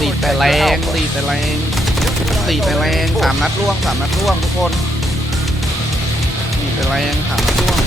ตีแต่แรงตีแต่แรงตีแต่แรงสามนัดร่วงสามนัดร่วงทุกคนตีแต่แรงสามนัดร่วง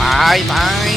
ตายตาย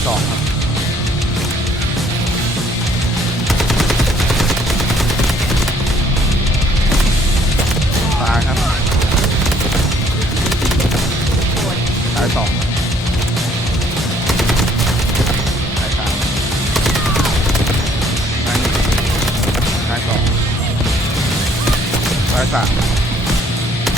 ตายสอ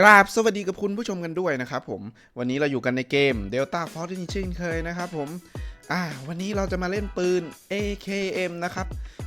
กราบสวัสดีกับคุณผู้ชมกันด้วยนะครับผม วันนี้เราอยู่กันในเกม Delta Force เช่นเคยนะครับผม อ่า วันนี้เราจะมาเล่นปืน AKM นะครับ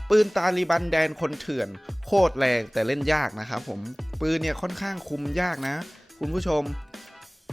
ปืนตาลีบันแดนคนเถื่อน โคตรแรงแต่เล่นยากนะครับผม ปืนเนี่ยค่อนข้างคุมยากนะ คุณผู้ชม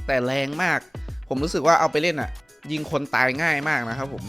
แต่แรงมาก ผมรู้สึกว่าเอาไปเล่นอะยิงคนตายง่ายมากนะครับผม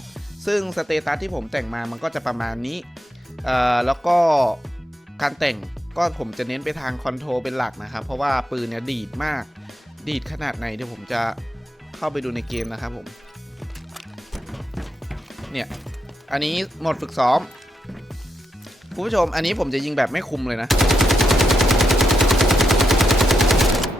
ซึ่งสเตตัสที่ผมแต่งมามันก็จะประมาณนี้ เอ่อ แล้วก็การแต่ง ก็ผมจะเน้นไปทางคอนโทรลเป็นหลักนะครับ เพราะว่าปืนเนี่ยดีดมาก ดีดขนาดไหนเดี๋ยวผมจะเข้าไปดูในเกมนะครับผม เนี่ย อันนี้หมดฝึกซ้อม คุณผู้ชม อันนี้ผมจะยิงแบบไม่คุมเลยนะ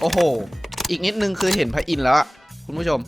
โอ้โห อีกนิดนึงคือเห็นพระอินทร์แล้วอะคุณผู้ชม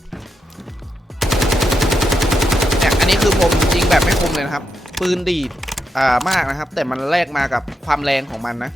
เนี่ย อันนี้คือผมยิงแบบไม่คุมเลยนะครับ ปืนดีด อ่ามากนะครับ แต่มันแลกมากับความแรงของมันนะ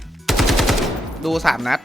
ดูสามนัด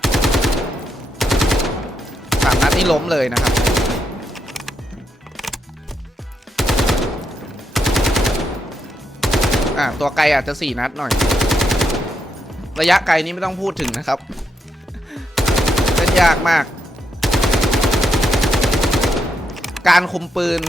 สามนัดนี่ล้มเลยนะครับ อ่าตัวไกลอาจจะสี่นัดหน่อย ระยะไกลนี้ไม่ต้องพูดถึงนะครับเล่นยากมาก การคุมปืน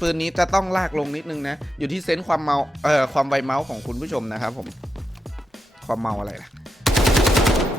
ปืนนี้จะต้องลากลงนิดนึงนะ อยู่ที่เซนส์ความเมาเอ่อความไวเมาส์ของคุณผู้ชมนะครับผม ความเมาอะไรล่ะ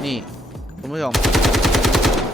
นี่ คุณผู้ชม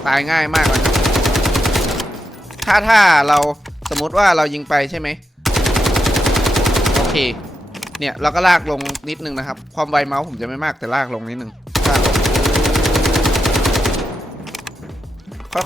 ตายง่ายมากเลยครับถ้าถ้าเราสมมติว่าเรายิงไปใช่ไหมโอเค เนี่ยเราก็ลากลงนิดนึงนะครับ ความไวเมาส์ผมจะไม่มากแต่ลากลงนิดนึงลากลง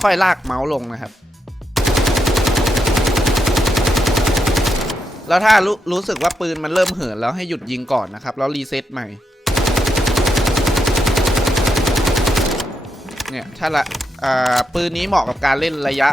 ค่อยๆลากเมาส์ลงนะครับ แล้วถ้ารู้รู้สึกว่าปืนมันเริ่มเหินแล้วให้หยุดยิงก่อนนะครับ แล้วรีเซ็ตใหม่ เนี่ยถ้าละปืนนี้เหมาะกับการเล่นระยะ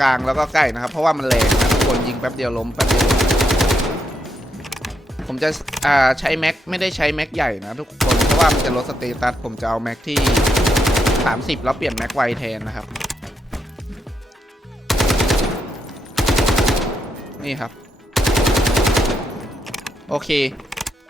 กลางแล้วก็ใกล้นะครับ เพราะว่ามันแรงนะคนยิงแป๊บเดียวล้มแป๊บเดียวผมจะใช้แม็กไม่ได้ใช้แม็กใหญ่นะทุกคนเพราะว่ามันจะลดสเตตัสผมจะเอาแม็กที่ 30 แล้วเปลี่ยนแม็กไวแทนนะครับ นี่ครับ โอเค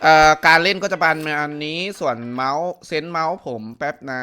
เอ่อการเล่นก็จะประมาณนี้ส่วนเมาส์เซนส์เมาส์ผมแป๊บนะ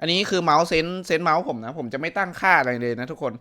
อันนี้คือเมาส์เซนส์เซนส์เมาส์ผมนะ ผมจะไม่ตั้งค่าอะไรเลยนะทุกคน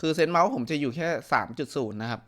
คือเซนส์เมาส์ผมจะอยู่แค่3.0นะครับ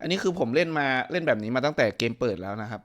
อันนี้คือผมเล่นมาเล่นแบบนี้มาตั้งแต่เกมเปิดแล้วนะครับ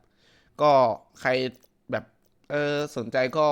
ก็ใครแบบเออสนใจก็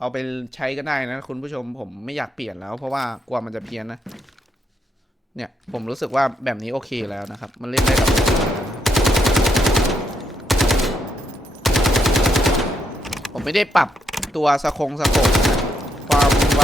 เอาไปใช้ก็ได้นะ คุณผู้ชมผมไม่อยากเปลี่ยนแล้ว เพราะว่ากลัวมันจะเพี้ยนนะ เนี่ยผมรู้สึกว่าแบบนี้โอเคแล้วนะครับ มันเล่นได้กับทุกคนแล้วนะครับผม ไม่ได้ปรับตัวสะคงสะโขกนะความไว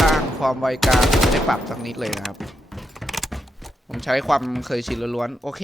ข้างความไวกลางไม่ได้ปรับสักนิดเลยนะครับ ผมใช้ความเคยชินล้วนๆโอเค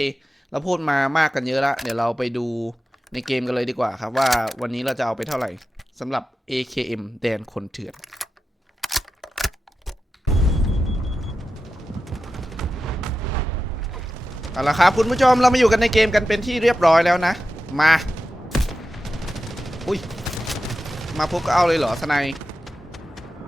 เราพูดมามากกันเยอะแล้วเดี๋ยวเราไปดูในเกมกันเลยดีกว่าครับว่าวันนี้เราจะเอาไปเท่าไหร่สำหรับ AKM แดนคนเถื่อนเอาละครับคุณผู้ชมเรามาอยู่กันในเกมกันเป็นที่เรียบร้อยแล้วนะ มา มาปุ๊บก็เอาเลยเหรอสไน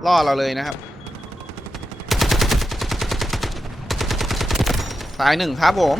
ล่อเราเลยนะครับตายหนึ่งครับผม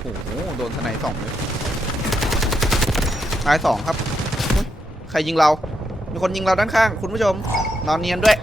โอ้โหโดนสไนสองเลยตายสองครับ ใครยิงเรา มีคนยิงเราด้านข้าง คุณผู้ชม นอนเนียนด้วย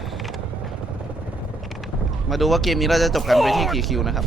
มาดูว่าเกมนี้เราจะจบกันไปที่กี่คิวนะครับ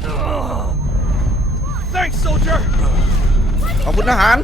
ขอบคุณทหาร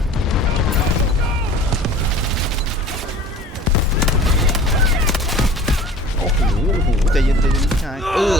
ายเออ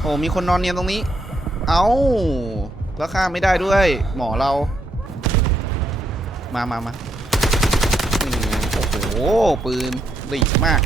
โอ้มีคนนอนเนียนตรงนี้ เอ้าแล้วฆ่าไม่ได้ด้วย หมอเรา มามามาโอ้โห ปืนดีมาก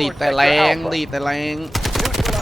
ดีแต่แรงดีแต่แรง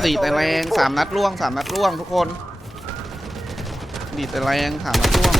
ดีแต่แรงสามนัดร่วงสามนัดร่วงทุกคน ดีแต่แรงสามนัดร่วง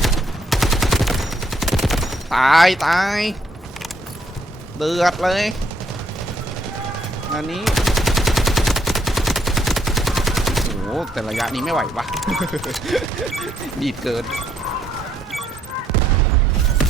ตายตายเดือดเลย อันนี้โอ้โหแต่ระยะนี้ไม่ไหวปะดีดเกิน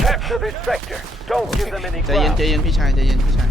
Capture this sector. Don't give them any ใจเย็น ground. ใจเย็นพี่ชายใจเย็นพี่ชาย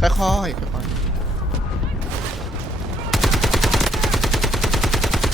ค่อยๆค่อยๆ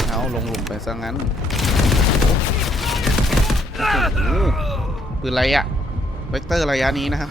เอาลงหลุมไปซะงั้นโอ้โหปืนอะไรอะเวกเตอร์ระยะนี้นะครับ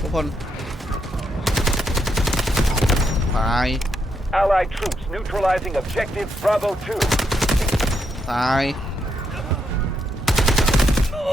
ทุกคน ตาย Allied troops neutralizing objective Bravo 2. ตาย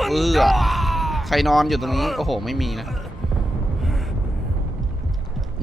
เออใครนอนอยู่ตรงนี้ โอ้โห ไม่มีนะ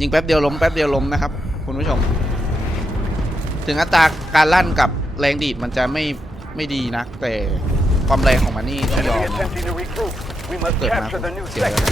ยิงแป๊บเดียวล้มแป๊บเดียวล้มนะครับ คุณผู้ชม ถึงอัตราการลั่นกับแรงดีดมันจะไม่ไม่ดีนะ แต่ความแรงของมันนี่ต้องยอ Enemy มนะ attempting to regroup. We must เกิดมา capture the new เสีย sector.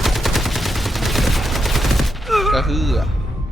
ก็คือ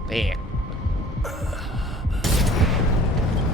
แตก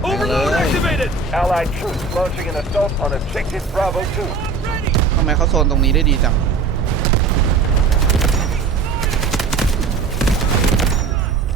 Overload Hello. activated. Allied troops launching an assault on objective Bravo 2. ทำไมเขาโซนตรงนี้ได้ดีจัง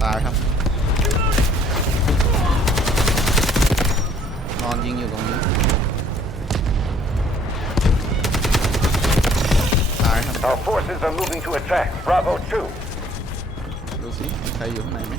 ตายครับ นอนยิงอยู่ตรงนี้ ตายครับ Our forces are moving to attack Bravo 2. ดูสิมีใครอยู่ข้างในไหม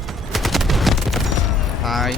ตาย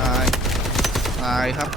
ตาย ตายครับ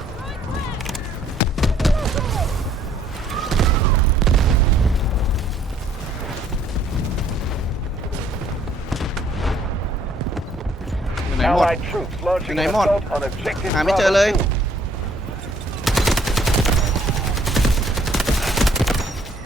อยู่ไหนหมด Allied troops launching an Này một. assault on objective À, mới chờ Bravo lên. 2.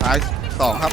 ตายสองครับ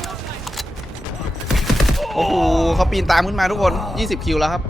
โอ้โหเขาปีนตามขึ้นมาทุกคน 20 คิวแล้วครับ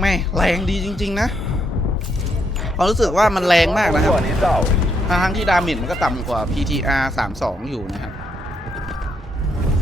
แม่แรงดีจริง ๆ นะ ความรู้สึกว่ามันแรงมากนะครับ Bravo 1 is ours. ทั้งที่ดาเมจมันก็ต่ำกว่า PTR 32 อยู่นะครับ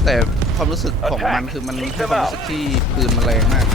แต่ความรู้สึกของมันคือมันให้ความรู้สึกที่ปืนมันแรงมาก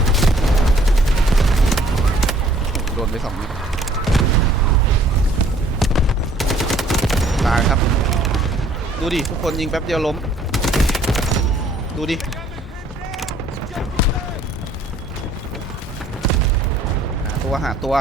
โดนไปสองนิดตายครับ ดูดิ ทุกคนยิงแป๊บเดียวล้ม ดูดิหาตัวหาตัว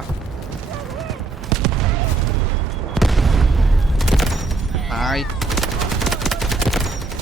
ตาย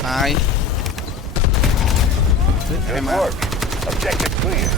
ตายเฮ้ยใคร Good มา work. Objective clear.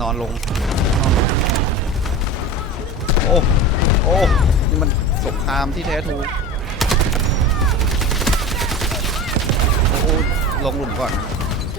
นอนลงนอนลง โอ้ โอ้ นี่มันสงครามที่แท้ทรูโอ้โหลงหลุมก่อน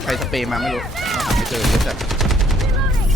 ใครสเปรย์มาไม่รู้เราหาไม่เจอเยอะจัด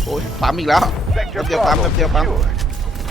โอ้ยปั๊มอีกแล้ว Sector แป๊บเดียวปั๊ม Bravo แป๊บเดียวปั๊ม secured.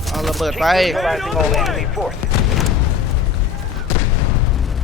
เอาระเบิด Keep ไป neutralizing all enemy forces.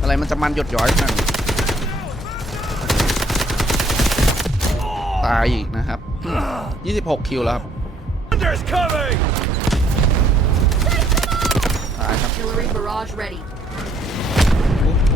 อะไรมันจะมันหยดย้อยขนาดนั้น ตายอีกนะครับ 26 คิวแล้วครับ Thunder's coming! ตายครับ Artillery barrage ready. โอ้โห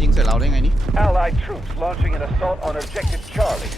ยิงใส่เราได้ไงนี่ Allied troops launching an assault on objective Charlie.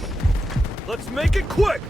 Let's make it quick!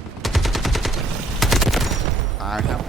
ตายครับ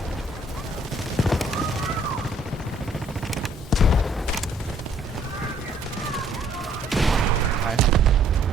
ตายครับ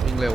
วิ่งเร็ว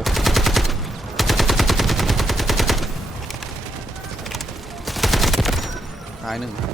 ายหนึ่งครับ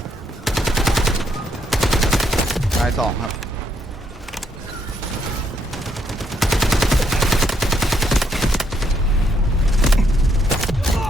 ตายสองครับ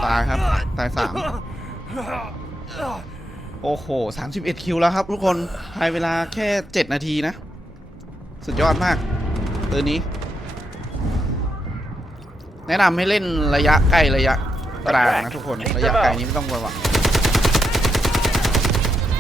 ตายครับ ตายสามโอ้โห31 คิวแล้วครับทุกคนภายเวลาแค่ 7 นาทีนะ สุดยอดมากตัวนี้ แนะนำให้เล่นระยะใกล้ระยะกลางนะทุกคน ระยะไกลนี้ไม่ต้องระวัง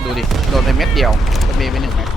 ดูดิ โดนไปเม็ดเดียวก็เบไปหนึ่งเม็ด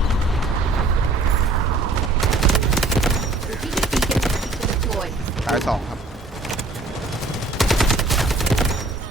Strategic beacon to deploy. ตายสองครับ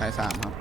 ตายสามครับ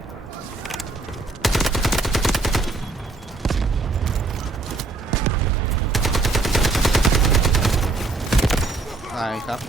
ตายครับ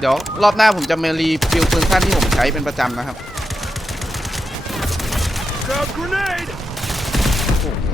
เดี๋ยวรอบหน้าผมจะมารีฟิลปืนสั้นที่ผมใช้เป็นประจำนะครับ Grab grenade! โอ้โห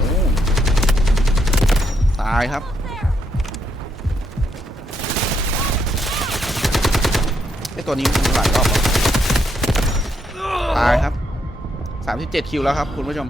ตายครับ ไอตัวนี้มันหลายรอบแล้วตายครับ 37 คิวแล้วครับ คุณผู้ชม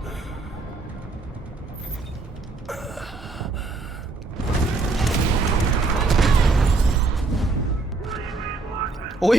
อุ้ย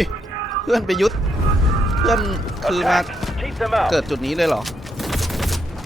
เพื่อนไปยุด เพื่อนคือมา Attack! Keep them out. เกิดจุดนี้เลยเหรอ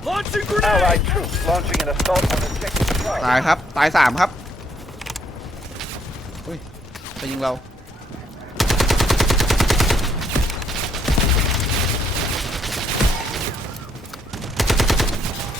Launching grenade! Allied troops launching an assault on objective Charlie. ตายครับ ตายสามครับอุ้ยไปยิงเรา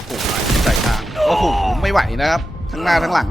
โอ้โหใส่ทาง โอ้โห ไม่ไหวนะครับ ทั้งหน้าทั้งหลัง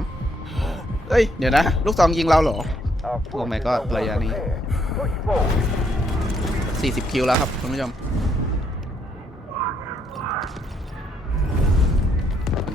เอ้ย เดี๋ยวนะ ลูกซองยิงเราเหรอ Our Oh my forces God, are well Playani. prepared. Push forward. 40 คิวแล้วครับคุณผู้ชม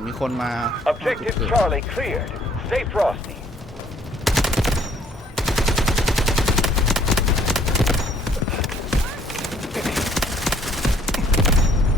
มันมีคนมา Objective Charlie cleared. Stay frosty.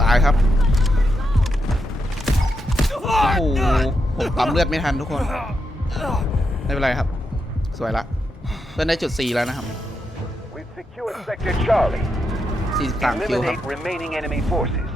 ตายครับ โอ้โห ผมปั๊มเลือดไม่ทันทุกคน ไม่เป็นไรครับ สวยละ เพื่อนได้จุด 4 แล้วนะครับ We've secured Sector Charlie. 43คิวครับ Eliminate remaining enemy forces.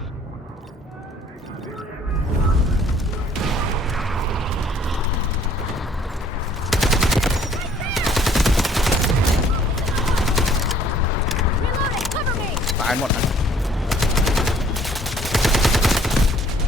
ตายหมดนะ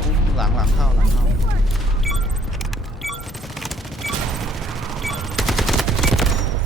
อุ๊ย หลังหลังเข้าหลังเข้า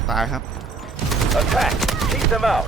ตายครับ Attack! Keep them out.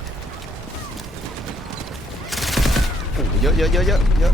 โอ้โหเยอะเยอะเยอะเยอะเยอะ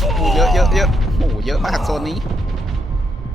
โอ้โหเยอะเยอะเยอะโอ้โหเยอะมากโซนนี้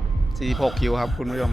46คิวครับคุณผู้ชม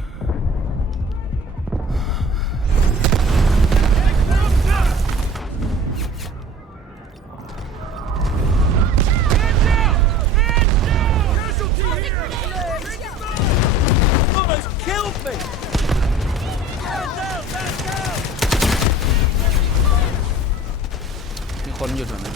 คนอยู่แถวนั้น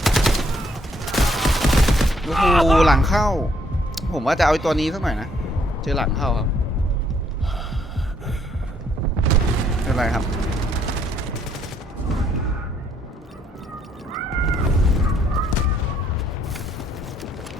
โอ้โหหลังเข้า ผมว่าจะเอาไอ้ตัวนี้สักหน่อยนะ เจอหลังเข้าครับไม่เป็นไรครับ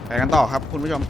ไปกันต่อครับคุณผู้ชม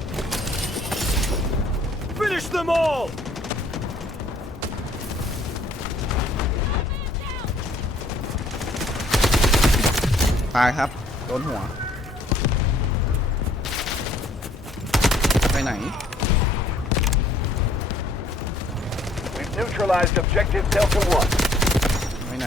Finish them all! ตายครับ โดนหัว ไปไหน We've neutralized objective Delta ไปไหน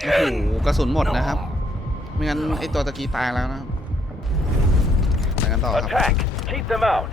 โอ้โห กระสุนหมดนะครับ ไม่งั้นไอตัวตะกี้ตายแล้วนะครับไปกันต่อ 1. ครับ Attack! Keep them out.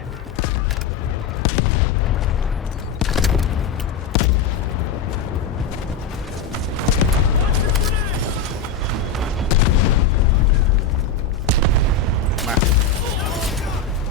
มา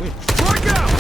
อุ้ย Strike out!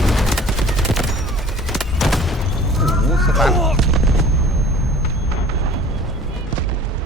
โอ้โห สตัน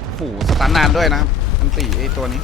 โอ้โห สตันนานด้วยนะครับอันตีไอตัวนี้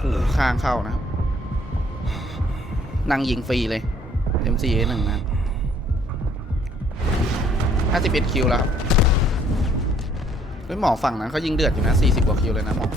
โอ้โห ข้าง เข้านะครับ นั่งยิงฟรีเลย M4A1 นะครับ51คิวแล้วครับเฮ้ยหมอฝั่งนั้นเขายิงเดือดอยู่นะ40กว่าคิวเลยนะหมอ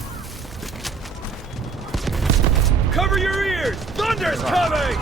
Cover your ears! Thunder's coming!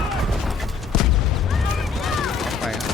ไปครับ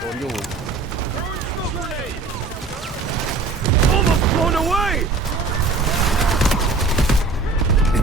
โดนอยู่ Almost blown away!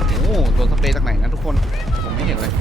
โอ้โหโดนส เปรย์จากไหนนะทุกคน ผมไม่เห็นเลย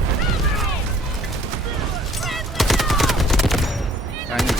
ตายหนึ่ง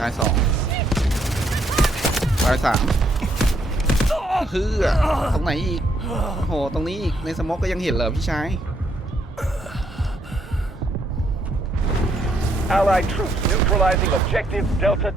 ตายสองตายสามคือตรงไหนอีกโอ้โหตรงนี้อีกในสโมกก็ยังเห็นเหรอพี่ชาย Allied troops neutralizing objective Delta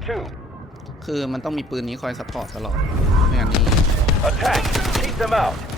คือมันต้องมีปืนนี้คอยซัพพอร์ตตลอดไม่งั้นนี่ 2. Attack! Keep them out!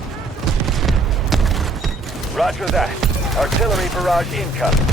Roger that. Artillery barrage incoming.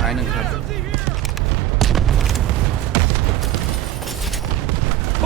ท้ายหนึ่งครับ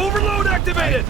Overload activated!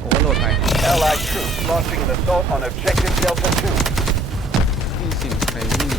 โอเวอร์โหลดไป Allied troops launching an assault on objective Delta 2. นี่สิ่งใครวิ่ง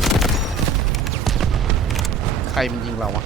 ใครมันยิงเราอะ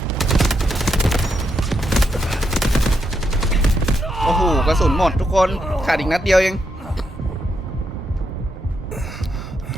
โอ้โหกระสุนหมดทุกคนขาดอีกนัดเดียวเอง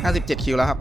57คิวแล้วครับ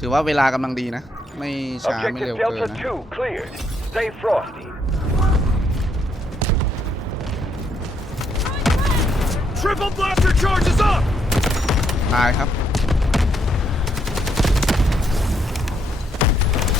ถือว่าเวลากำลังดีนะ ไม่ช้าไม่เร็ว Objective เกิน Delta นะ2 cleared. Stay frosty. Triple blaster charges up! ตายครับ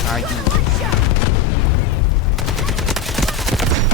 ตายอีกหนึ่ง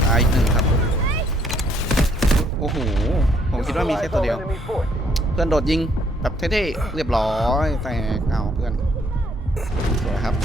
ตายอีกหนึ่งครับ โอ้โห ผมคิดว่ามีแค่ตัวเดียว เพื่อนโดดยิงแบบเท่ๆเรียบร้อยแต่เอาเพื่อน สวยครับ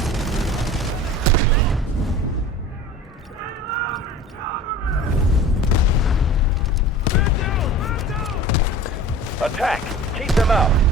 Attack! Keep them out.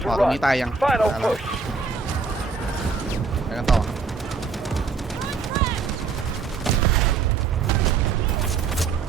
Nowhere else to Ờ, run. tụi tay ăn. Final Dạ, rồi. push. ไปกันต่อครับ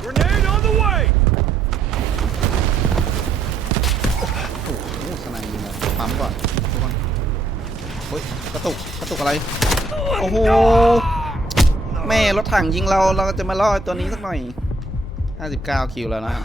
Grenade on the way! โอ้โหสไนยิงเลยปั๊มก่อนทุกคนเฮ้ยกระตุกกระตุกอะไร โอ้โห แม่รถถังยิงเราเราก็จะมาล่อไอ้ตัวนี้สักหน่อย 59 คิวแล้วนะครับ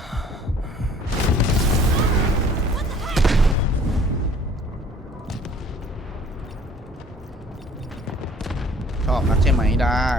ไหมได้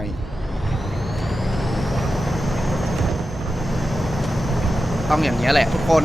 ต้องอย่างนี้แหละทุกคน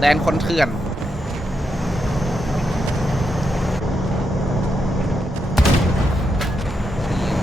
แดนคนเถื่อน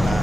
ล่ะ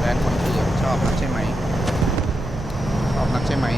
แดนคนเถื่อนชอบนักใช่ไหม ชอบนักใช่ไหม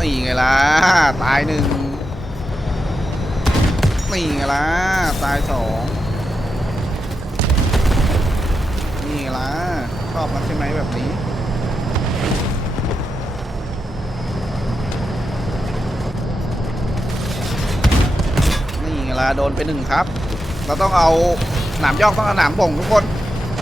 นี่ไงล่ะ ตายหนึ่งนี่ไงล่ะตายสองนี่ล่ะชอบนักใช่ไหมแบบนี้นี่ไงล่ะโดนไปหนึ่งครับ เราต้องเอาหนามยอกต้องเอาหนามบ่งทุกคน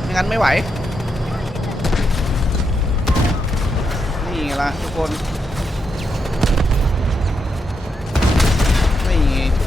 ไม่งั้นไม่ไหวนี่ไงล่ะทุกคน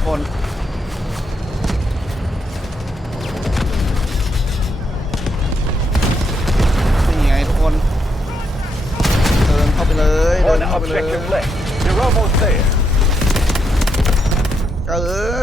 ไงทุกคนนี่ไงทุกคน เดินเข้าไปเลย เดิน One เข้าไปเลย objective left. You're almost there. เอ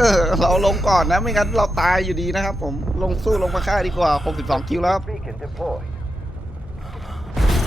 อ เราลงก่อนนะ ไม่งั้นเราตายอยู่ดีนะครับผม ลงสู้ลงมาฆ่าดีกว่า 62 คิวแล้วครับ Beacon deployed.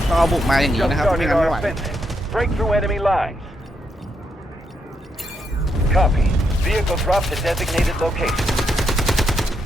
ต้องเอาบุกมาอย่างนี้ Just นะครับ ไม่ started งั้นไม่ our ไหว offensive. Break through enemy lines. Copy. Vehicle drop to designated location.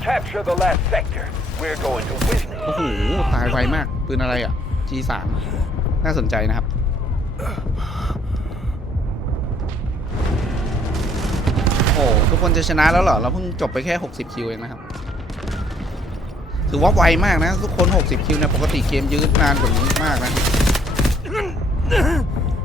Capture the last sector. We're going to win โอ้โห ตายไวมาก ปืนอะไรอะ G3 น่าสนใจนะครับ โอ้ทุกคนจะชนะแล้วเหรอ เราเพิ่งจบไปแค่ 60 คิวเองนะครับ ถือว่าไวมากนะ ทุกคน 60 คิวเนี่ยปกติเกมยื้อนานกว่านี้มากนะ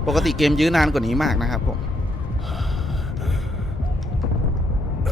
ปกติเกมยื้อนานกว่านี้มากนะครับผม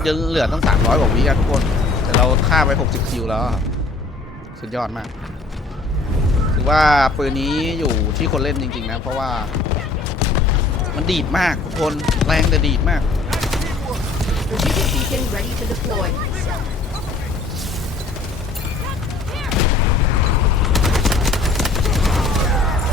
ยังเหลือตั้ง300กว่าวิอะทุกคน แต่เราฆ่าไป60คิวแล้วสุดยอดมาก ถือว่าปืนนี้อยู่ที่คนเล่นจริงๆนะ เพราะว่า มันดีดมากทุกคนแรงแต่ดีดมาก Strategic beacon ready to deploy.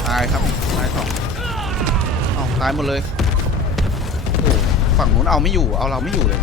ตายครับตายสองเอาตายหมดเลยโอ้ฝั่งนู้นเอาไม่อยู่เอาเราไม่อยู่เลย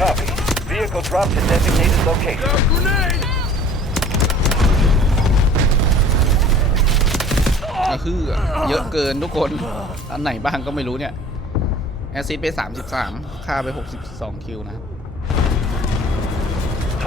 Copy. Vehicle drop to designated location. Grenade! ก็คือ เยอะเกินทุกคน อันไหนบ้างก็ไม่รู้เนี่ย แอซซิดไป 33 ค่าไป 62 คิวนะครับ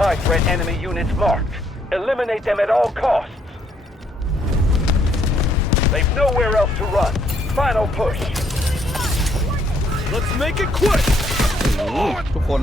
High threat enemy units marked. Eliminate them at all costs. They've nowhere else to run. Final push. Let's make it quick! โอ้โหทุกคน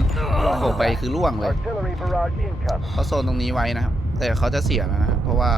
โผล่ไปคือล่วงเลย Artillery barrage incoming. เขาโซนตรงนี้ไว้นะครับ แต่เขาจะเสียแล้วนะครับเพราะว่า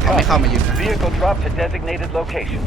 เขาไม่เข้ามายืนนะ Vehicle drop to designated location.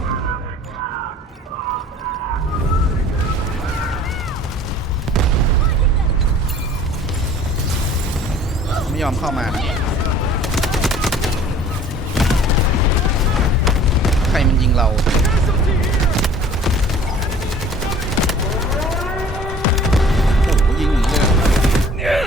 ไม่ยอมเข้ามานะใครมันยิงเราโ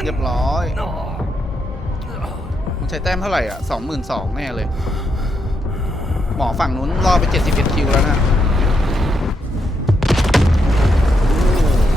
เรียบร้อยมันใช้แต้มเท่าไหร่อะสองหมื่นสองแน่เลย หมอฝั่งนู้นรอไป71คิวแล้วนะ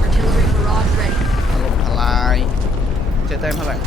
Artillery barrage ready. ถล่มทลายใช้แต้มเท่าไหร่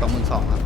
สองหมื่นสองครับ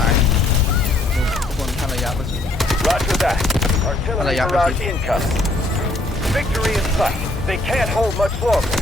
ตายทุกคนถ้าระยะประชิด Roger that. Artillery Hello, Yakov. barrage incoming. Victory in sight. They can't hold much longer.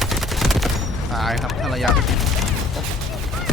ตายครับถ้าระยะประชิด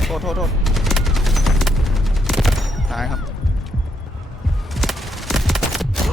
โทษโทษโทษตายครับ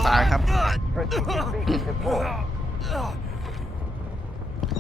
ตายครับ Strategic beacon deployed.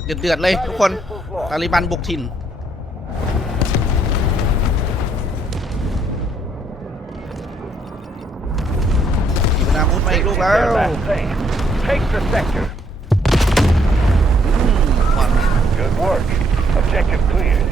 เดือดเดือดๆเลยทุกคน ตาลิบันบุกถิ่นอีกนามุดมาอีกลูกแล้ว Their last stand. Take the sector. ควัน Good work. Objective cleared.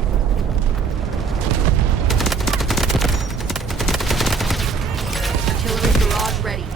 Artillery barrage ready.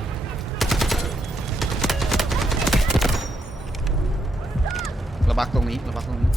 ระบักตรงนี้ระบักตรงนี้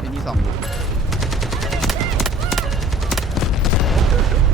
ที่นี่สองอยู่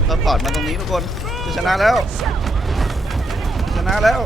เราถอดมาตรงนี้ทุกคนจะชนะแล้ว ชนะแล้ว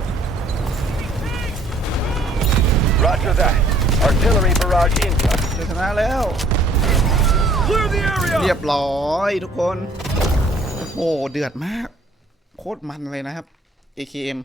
Roger that. Artillery barrage incoming. จะชนะแล้ว Clear the area! เรียบร้อยทุกคน โอ้โห เดือดมาก โคตรมันเลยนะครับ AKM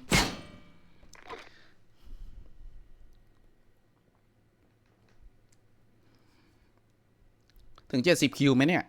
ถึง70คิวไหมเนี่ย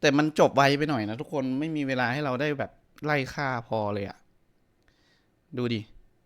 แต่มันจบไวไปหน่อยนะทุกคนไม่มีเวลาให้เราได้แบบไล่ค่าพอเลยอะดูดิ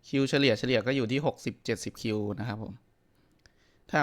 คิวเฉลี่ยเฉลี่ยก็อยู่ที่60-70คิวนะครับผม ถ้า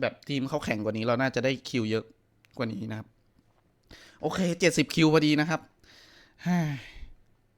แบบทีมเขาแข่งกว่านี้เราน่าจะได้คิวเยอะกว่านี้นะครับ โอเคเจ็ดสิบคิวพอดีนะครับ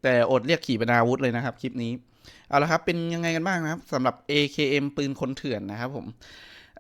แต่อดเรียกขี่ปนาวุธเลยนะครับ คลิปนี้ เอาละครับ เป็นยังไงกันบ้างนะครับสำหรับ AKM ปืนคนเถื่อนนะครับผม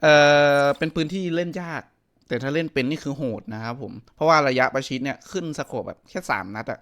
เอ่อ เป็นปืนที่เล่นยาก แต่ถ้าเล่นเป็นนี่คือโหดนะครับผม เพราะว่าระยะประชิดเนี่ยขึ้นสโคปแบบแค่สามนัดอะ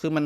คือมัน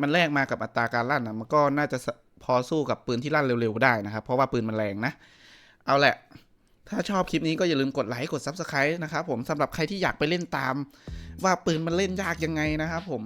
มันแลกมากับอัตราการลั่นอะมันก็น่าจะพอสู้กับปืนที่ลั่นเร็วๆได้นะครับ เพราะว่าปืนมันแรงนะ เอาแหละ ถ้าชอบคลิปนี้ก็อย่าลืมกดไลค์กด Subscribe นะครับผมสำหรับใครที่อยากไปเล่นตาม ว่าปืนมันเล่นยากยังไงนะครับผม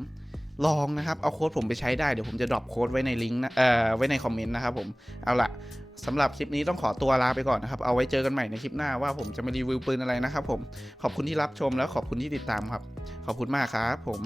ลองนะครับ เอาโค้ดผมไปใช้ได้ เดี๋ยวผมจะดรอปโค้ดไว้ในลิงก์นะเอ่อไว้ในคอมเมนต์นะครับผมเอาละสำหรับคลิปนี้ต้องขอตัวลาไปก่อนนะครับ เอาไว้เจอกันใหม่ในคลิปหน้าว่าผมจะมารีวิวปืนอะไรนะครับผมขอบคุณที่รับชมแล้วขอบคุณที่ติดตามครับ ขอบคุณมากครับผม